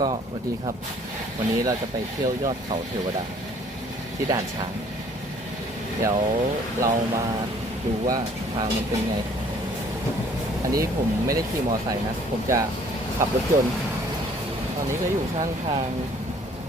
ก็สวัสดีครับ วันนี้เราจะไปเที่ยวยอดเขาเทวดา ที่ด่านช้าง เดี๋ยวเรามาดูว่าทางมันเป็นไง อันนี้ผมไม่ได้ขี่มอไซค์นะ ผมจะขับรถยนต์ตอนนี้ก็อยู่ข้างทาง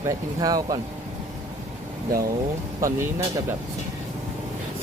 แวะกินข้าวก่อน เดี๋ยวตอนนี้น่าจะแบบ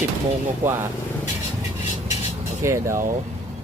สิบโมงกว่า โอเคเดี๋ยว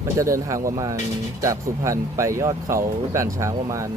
มันจะเดินทางประมาณจากสุพรรณไปยอดเขาด่านช้างประมาณ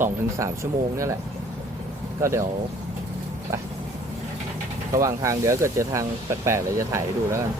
สองถึงสามชั่วโมงเนี่ยแหละ ก็เดี๋ยวไประหว่างทางเดี๋ยวเกิดเจอทางแปลกๆเลยจะถ่ายให้ดูแล้วกัน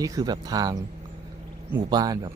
นี่คือแบบทางหมู่บ้านแบบ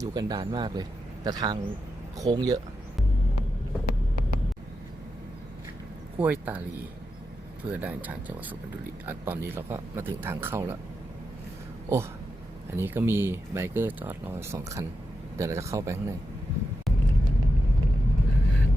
อยู่กันดานมากเลย แต่ทางโค้งเยอะห้วยตาลีเพื่อด่านช้างจังหวัดสุพรรณบุรีอะตอนนี้เราก็มาถึงทางเข้าแล้ว โอ้ อันนี้ก็มีไบเกอร์จอดรอสองคัน เดี๋ยวเราจะเข้าไปข้างใน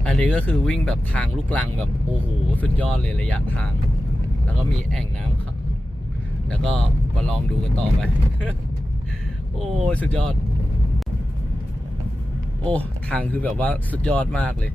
อันนี้ก็คือวิ่งแบบทางลูกลังแบบ โอ้โห สุดยอดเลยระยะทาง แล้วก็มีแอ่งน้ำครับ แล้วก็มาลองดูกันต่อไป โอ้สุดยอด โอ้ทางคือแบบว่าสุดยอดมากเลย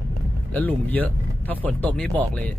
แล้วหลุมเยอะ ถ้าฝนตกนี่บอกเลย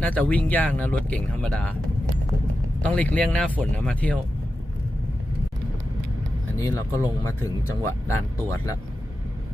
น่าจะวิ่งยากนะรถเก่งธรรมดา ต้องหลีกเลี่ยงหน้าฝนนะมาเที่ยว อันนี้เราก็ลงมาถึงจังหวะด่านตรวจแล้ว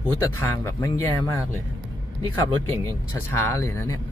โอ้แต่ทางแบบแม่งแย่มากเลย นี่ขับรถเก่งยังช้าๆเลยนะเนี่ย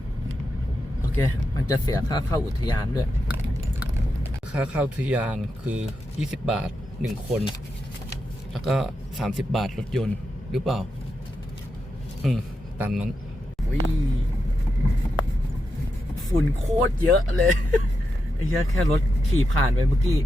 โอเค มันจะเสียค่าเข้าอุทยานด้วย ค่าเข้าอุทยานคือ 20 บาท 1 คน แล้วก็ 30 บาทรถยนต์หรือเปล่า อืม ตามนั้นวิฝุ่นโคตรเยอะเลยไอ้เหี้ยอะแค่รถขี่ผ่านไปเมื่อกี้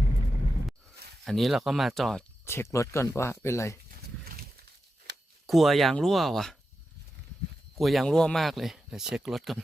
อันนี้เราก็มาจอดเช็ครถก่อนว่าเป็นไร กลัวยางรั่วว่ะ กลัวยางรั่วมากเลยเดี๋ยวเช็ครถก่อน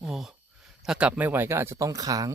โอ้ ถ้ากลับไม่ไหวก็อาจจะต้องค้าง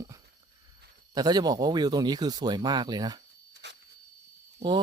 แต่ก็จะบอกว่าวิวตรงนี้คือสวยมากเลยนะว้า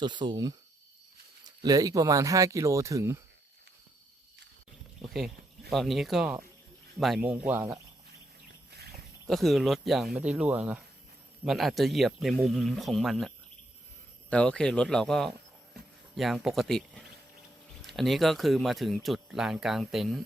จุดสูง เหลืออีกประมาณห้ากิโลถึง โอเค ตอนนี้ก็บ่ายโมงกว่าแล้วก็คือรถยางไม่ได้รั่วนะมันอาจจะเหยียบในมุมของมันอะแต่โอเครถเราก็ยางปกติ อันนี้ก็คือมาถึงจุดลานกลางเต็นท์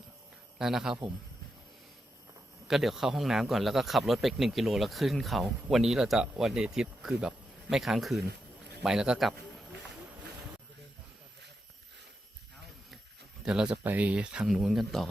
แล้วนะครับผม ก็เดี๋ยวเข้าห้องน้ำก่อนแล้วก็ขับรถไปอีกหนึ่งกิโลแล้วขึ้นเขา วันนี้เราจะวันเดทิปคือแบบไม่ค้างคืน ไปแล้วก็กลับ เดี๋ยวเราจะไปทางนู้นกันต่อ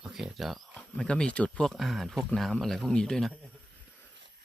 โอเคเดี๋ยวมันก็มีจุดพวกอาหารพวกน้ำอะไรพวกนี้ด้วยนะ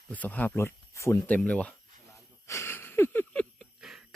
ดูสภาพรถฝุ่นเต็มเลยวะ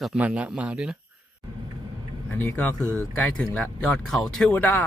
กลับมาละมาด้วยนะ อันนี้ก็คือใกล้ถึงแล้วยอดเขาเทวดา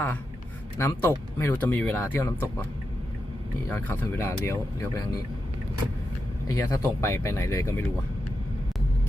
น้ำตกไม่รู้จะมีเวลาเที่ยวน้ำตกป่ะนี่ยอดเขาเวดาเลี้ยวเลี้ยวไปทางนี้ไอ้เหี้ยถ้าตรงไปไปไหนเลยก็ไม่รู้อะ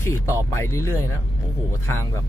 ขี่ต่อไปเรื่อยๆนะโอ้โหทางแบบ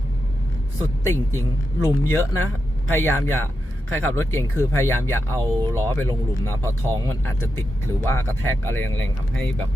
สุดติ่งจริงหลุมเยอะนะพยายามอย่าใครขับรถเก่งคือพยายามอย่าเอาล้อไปลงหลุมนะเพราะท้องมันอาจจะติดหรือว่ากระแทกอะไรแรงๆทำให้แบบ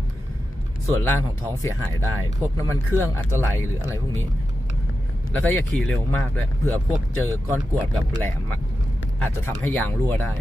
ส่วนล่างของท้องเสียหายได้ พวกน้ำมันเครื่องอาจจะไหลหรืออะไรพวกนี้ แล้วก็อย่าขี่เร็วมากด้วยเผื่อพวกเจอก้อนกรวดแบบแหลมอะ อาจจะทำให้ยางรั่วได้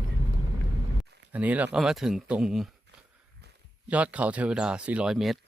อันนี้เราก็มาถึงตรงยอดเขาเทวดา 400 เมตร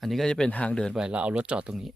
อันนี้ก็จะเป็นทางเดินไป เราเอารถจอดตรงนี้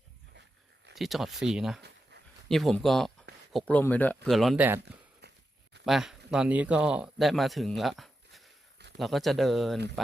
ที่จอดฟรีนะ นี่ผมก็พกร่มไปด้วยเผื่อร้อนแดดไปตอนนี้ก็ได้มาถึงแล้ว เราก็จะเดินไป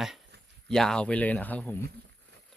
ยาวไปเลยนะครับผม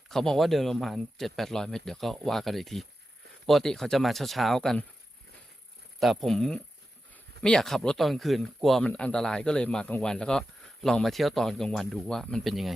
เขาบอกว่าเดินประมาณ7-800เมตร เดี๋ยวก็ว่ากันอีกที ปกติเขาจะมาเช้าๆกัน แต่ผม ไม่อยากขับรถตอนกลางคืนกลัวมันอันตรายก็เลยมากลางวัน แล้วก็ลองมาเที่ยวตอนกลางวันดูว่ามันเป็นยังไง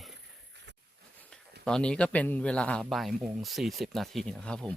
ตอนนี้ก็เป็นเวลาบ่ายโมงสี่สิบนาทีนะครับผม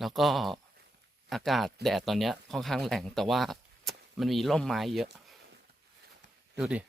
แล้วก็อากาศแดดตอนเนี้ยค่อนข้างแรงแต่ว่ามันมีร่มไม้เยอะ ดูดิ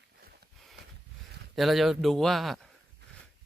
เดี๋ยวเราจะดูว่า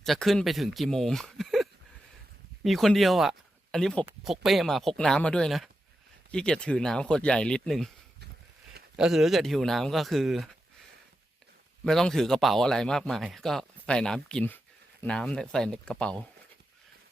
จะขึ้นไปถึงกี่โมง มีคนเดียวอะ อันนี้ผมพกเป้มาพกน้ำมาด้วยนะขี้เกียจถือน้ำขวดใหญ่ลิตรหนึ่ง ก็คือถ้าเกิดหิวน้ำก็คือ ไม่ต้องถือกระเป๋าอะไรมากมาย ก็ใส่น้ำกิน น้ำเนี่ยใส่ในกระเป๋า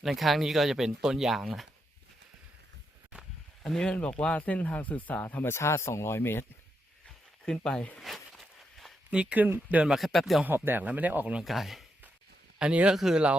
ในข้างนี้ก็จะเป็นต้นยางนะอันนี้มันบอกว่าเส้นทางศึกษาธรรมชาติ 200 เมตร ขึ้นไป นี่ขึ้นเดินมาแค่แป๊บเดียวหอบแดกแล้วไม่ได้ออกกำลังกาย อันนี้ก็คือเรา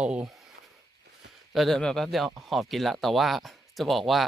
เราเดินมาแป๊บเดียวหอบกินละ แต่ว่าจะบอกว่า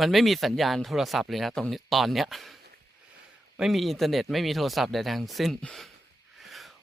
มันไม่มีสัญญาณโทรศัพท์เลยนะตรงนี้ตอนเนี้ย ไม่มีอินเทอร์เน็ตไม่มีโทรศัพท์ใดทั้งสิ้น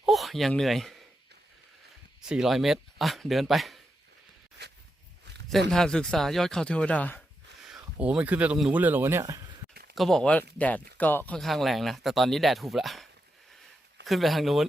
โอ้ยังเหนื่อย 400 เมตร อะ เดินไป เส้นทางศึกษายอดเขาเทวดา โอ้มันขึ้นไปตรงนู้นเลยเหรอวะเนี่ย ก็บอกว่าแดดก็ค่อนข้างแรงนะ แต่ตอนนี้แดดหุบละ ขึ้นไปทางนู้น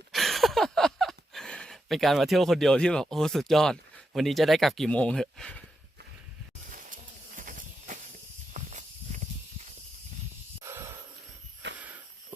เป็นการมาเที่ยวคนเดียวที่แบบ โอ้ สุดยอด วันนี้จะได้กลับกี่โมงเหอะ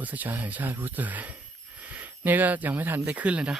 อุตสาแห่งชาติพูดเตยนี่ก็ยังไม่ทันได้ขึ้นเลยนะ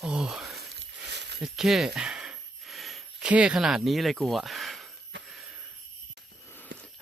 โอ้เจ็ดเข้เข้ขนาดนี้เลยกูอะ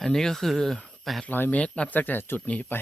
อันนี้ก็คือแปดร้อยเมตร นับจากแต่จุดนี้ไป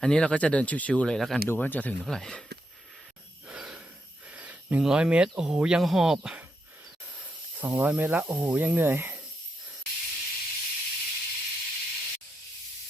อันนี้เราก็จะเดินชิวๆเลยแล้วกันดูว่าจะถึงเท่าไหร่หนึ่งร้อยเมตร โอ้โหยังหอบสองร้อยเมตรละ โอ้โหยังเหนื่อย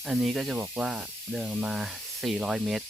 อันนี้ก็จะบอกว่าเดินมาสี่ร้อยเมตร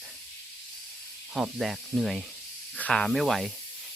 หอบแดกเหนื่อย ขาไม่ไหว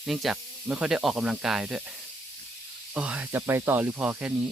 เนื่องจากไม่ค่อยได้ออกกำลังกายด้วย โอ้จะไปต่อหรือพอแค่นี้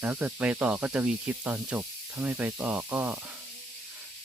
แล้วเกิดไปต่อก็จะมีคลิปตอนจบ ถ้าไม่ไปต่อก็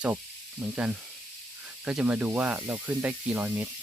จบเหมือนกัน ก็จะมาดูว่าเราขึ้นได้กี่ร้อยเมตร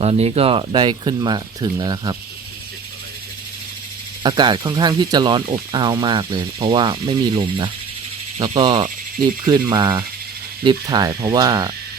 ตอนนี้ก็ได้ขึ้นมาถึงแล้วนะครับ อากาศค่อนข้างที่จะร้อนอบอ้าวมากเลย เพราะว่าไม่มีลมนะ แล้วก็รีบขึ้นมา รีบถ่าย เพราะว่า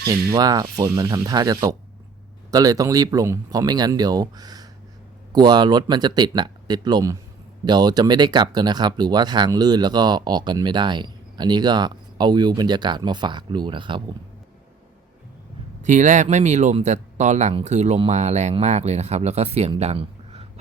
เห็นว่าฝนมันทำท่าจะตก ก็เลยต้องรีบลง เพราะไม่งั้นเดี๋ยว กลัวรถมันจะติดนะติดลม เดี๋ยวจะไม่ได้กลับกันนะครับ หรือว่าทางลื่นแล้วก็ออกกันไม่ได้ อันนี้ก็เอาวิวบรรยากาศมาฝากดูนะครับผมทีแรกไม่มีลมแต่ตอนหลังคือลมมาแรงมากเลยนะครับ แล้วก็เสียงดัง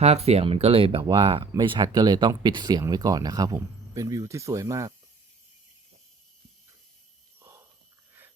ภาคเสียงมันก็เลยแบบว่าไม่ชัดก็เลยต้องปิดเสียงไว้ก่อนนะครับผม เป็นวิวที่สวยมาก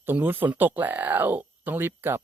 ตรงนู้นฝนตกแล้ว ต้องรีบกลับ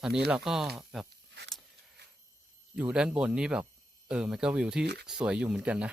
ตอนนี้เราก็แบบ อยู่ด้านบนนี่แบบ เออ มันก็วิวที่สวยอยู่เหมือนกันนะ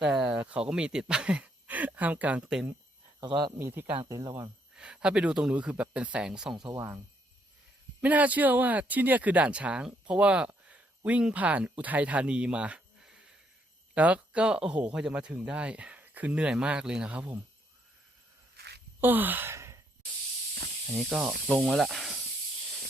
แต่เขาก็มีติดไปห้ามกลางเต็นท์เขาก็มีที่กลางเต็นท์ระวัง ถ้าไปดูตรงนู้นคือแบบเป็นแสงส่องสว่าง ไม่น่าเชื่อว่าที่เนี่ยคือด่านช้าง เพราะว่าวิ่งผ่านอุทัยธานีมา แล้วก็โอ้โหพอจะมาถึงได้ คือเหนื่อยมากเลยนะครับผมโอ้อันนี้ก็ลงแล้วล่ะ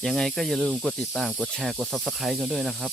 ยังไงก็อย่าลืมกดติดตามกดแชร์กด subscribe กันด้วยนะครับ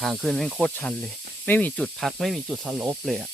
ทางขึ้นแม่งโคตรชันเลย ไม่มีจุดพักไม่มีจุดสลปเลยอะ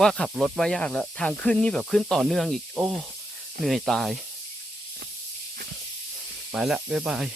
ว่าขับรถว่ายากแล้ว ทางขึ้นนี่แบบขึ้นต่อเนื่องอีก โอ้ เหนื่อยตาย ไปละบ๊ายบาย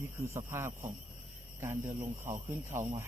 นี่คือสภาพของการเดินลงเขาขึ้นเขามา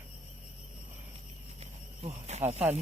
โอ้ขาสัน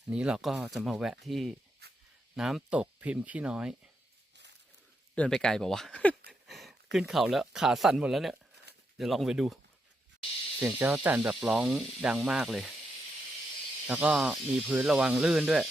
อันนี้เราก็จะมาแวะที่น้ำตกพิมพ์ขี้น้อย เดินไปไกลเปล่าวะ ขึ้นเขาแล้วขาสั่นหมดแล้วเนี่ย เดี๋ยวลองไปดู เสียงเจ้าจันแบบร้องดังมากเลย แล้วก็มีพื้นระวังลื่นด้วย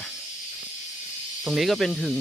ตรงนี้ก็เป็นถึง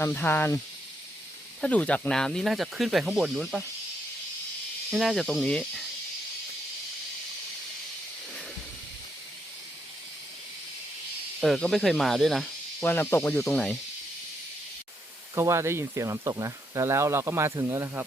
ลำธารถ้าดูจากน้ำนี่น่าจะขึ้นไปข้างบนนู้นปะไม่น่าจะตรงนี้ เออ ก็ไม่เคยมาด้วยนะ ว่าน้ำตกมาอยู่ตรงไหน ก็ว่าได้ยินเสียงน้ำตกนะแต่แล้วเราก็มาถึงแล้วนะครับ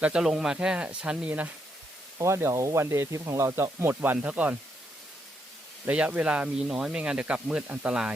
เราจะลงมาแค่ชั้นนี้นะ เพราะว่าเดี๋ยววันเดย์ทริปของเราจะหมดวันเท่าก่อน ระยะเวลามีน้อยไม่งั้นเดี๋ยวกลับมืดอันตราย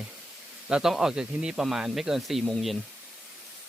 เราต้องออกจากที่นี่ประมาณไม่เกินสี่โมงเย็น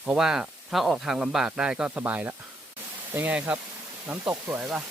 เพราะว่าถ้าออกทางลำบากได้ก็สบายแล้ว เป็นไงครับ น้ำตกสวยปะ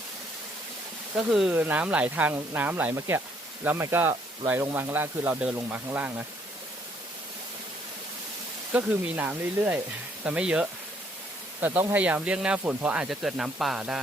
ก็คือน้ำไหลทางน้ำไหลเมื่อกี้แล้วมันก็ไหลลงมาข้างล่างคือเราเดินลงมาข้างล่างนะ ก็คือมีน้ำเรื่อยๆ แต่ไม่เยอะ แต่ต้องพยายามเลี่ยงหน้าฝนเพราะอาจจะเกิดน้ำป่าได้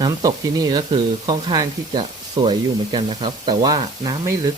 น้ำตกที่นี่ก็คือค่อนข้างที่จะสวยอยู่เหมือนกันนะครับ แต่ว่าน้ำไม่ลึก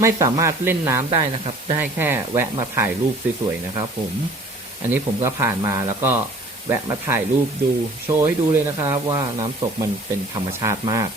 ไม่สามารถเล่นน้ำได้นะครับ ได้แค่แวะมาถ่ายรูปสวยๆนะครับ ผม อันนี้ผมก็ผ่านมาแล้วก็แวะมาถ่ายรูปดูโชว์ให้ดูเลยนะครับ ว่าน้ำตกมันเป็นธรรมชาติมาก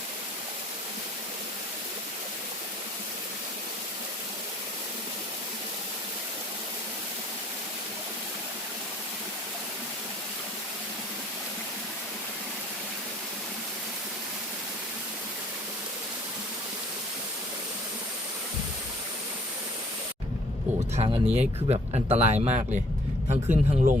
นี้คือแบบอันตรายมากเลย ทั้งขึ้นทั้งลง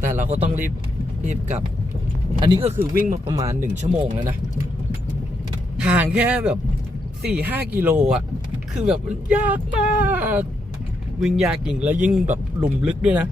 แต่เราก็ต้องรีบรีบกลับ อันนี้ก็คือวิ่งมาประมาณหนึ่งชั่วโมงแล้วนะทางแค่แบบสี่ห้ากิโลอะ คือแบบมันยากมาก วิ่งยากจริงแล้วยิ่งแบบหลุมลึกด้วยนะ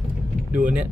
ดูอันเนี้ย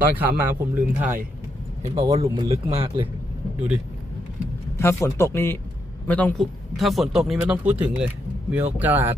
ตอนขามาผมลืมถ่าย เห็นบอกว่าหลุมมันลึกมากเลย ดูดิ ถ้าฝนตกนี่ไม่ต้องพูดถ้าฝนตกนี่ไม่ต้องพูดถึงเลย มีโอกาส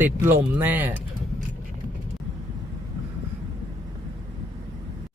ติดลมแน่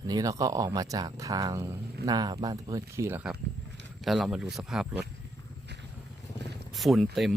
นี้เราก็ออกมาจากทางหน้าบ้านตะเพินขี้แล้วครับ แล้วเรามาดูสภาพรถ ฝุ่นเต็ม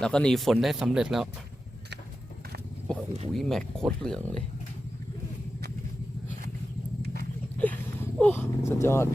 แล้วก็หนีฝนได้สำเร็จแล้ว โอ้โหแม็กโคตรเหลืองเลย โอ้สุดยอด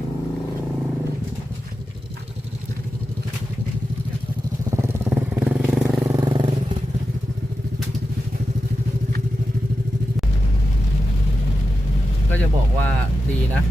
ก็จะบอกว่าดีนะ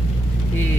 ที่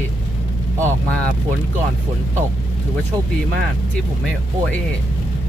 ออกมาฝนก่ อนฝนตกถือว่าโชคดีมากที่ผมไม่โอเอ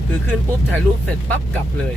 คือขึ้นปุ๊บถ่ายรูปเสร็จปั๊บกลับเลย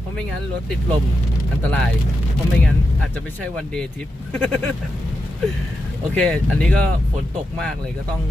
เพราะไม่งั้นรถติดลมอันตราย เพราะไม่งั้นอาจจะไม่ใช่วันเดย์ทริป โอเค อันนี้ก็ฝนตกมากเลยก็ต้อง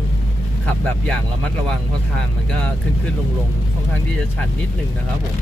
ขับแบบอย่างระมัดระวังเพราะทางมันก็ขึ้นขึ้นลงลงค่อนข้างที่จะชันนิดนึงนะครับผม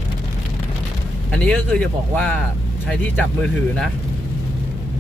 อันนี้ก็คือจะบอกว่าใช้ที่จับมือถือนะ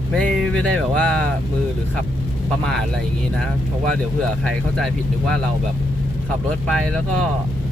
ไม่ไม่ได้แบบว่ามือหรือขับประมาทอะไรอย่างงี้นะ เพราะว่าเดี๋ยวเผื่อใครเข้าใจผิดนึกว่าเราแบบขับรถไปแล้วก็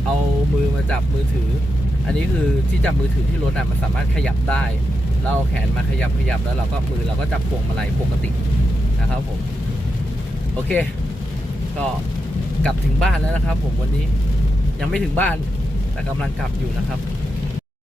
เอามือมาจับมือถือ อันนี้คือที่จับมือถือที่รถอะมันสามารถขยับได้ เราเอาแขนมาขยับขยับแล้วเราก็มือเราก็จับพวงมาลัยปกตินะครับผม โอเค ก็กลับถึงบ้านแล้วนะครับ ผมวันนี้ยังไม่ถึงบ้านแต่กำลังกลับอยู่นะครับ